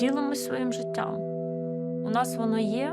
ділимось своїм життям. У нас воно є,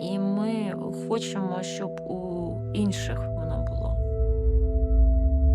і ми хочемо, щоб у інших воно було.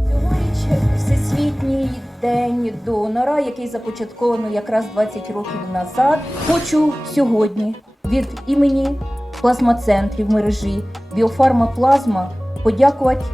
Цьогоріч Всесвітній день донора, який започатковано якраз 20 років назад. Хочу сьогодні від імені плазмоцентрів мережі Біофарма Плазма подякувати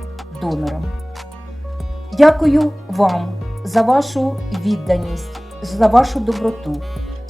донорам. Дякую вам за вашу відданість, за вашу доброту,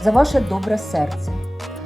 за ваше добре серце.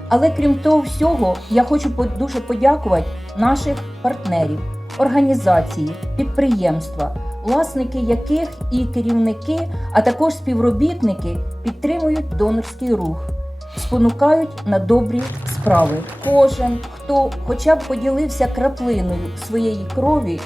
Але крім того всього, я хочу дуже подякувати наших партнерів, організації, підприємства, власники яких і керівники, а також співробітники підтримують донорський рух, спонукають на добрі справи. Кожен, хто хоча б поділився краплиною своєї крові,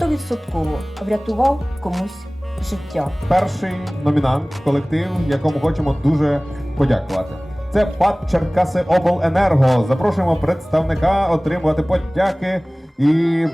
100% врятував комусь життя. перший номінант колектив, якому хочемо дуже подякувати. Це ПАД Черкаси Обленерго. Запрошуємо представника отримувати подяки і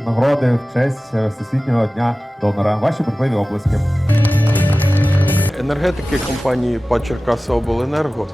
нагороди в честь Всесвітнього дня донора. Ваші бурхливі оплески. Енергетики компанії ПАД Черкаса Обленерго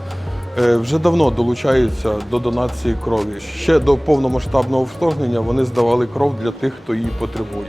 е, вже давно долучаються до донації крові. Ще до повномасштабного вторгнення вони здавали кров для тих, хто її потребує.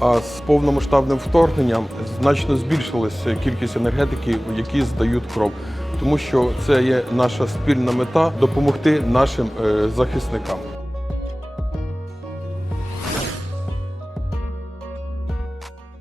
А з повномасштабним вторгненням значно збільшилася кількість енергетиків, які здають кров, тому що це є наша спільна мета допомогти нашим е, захисникам.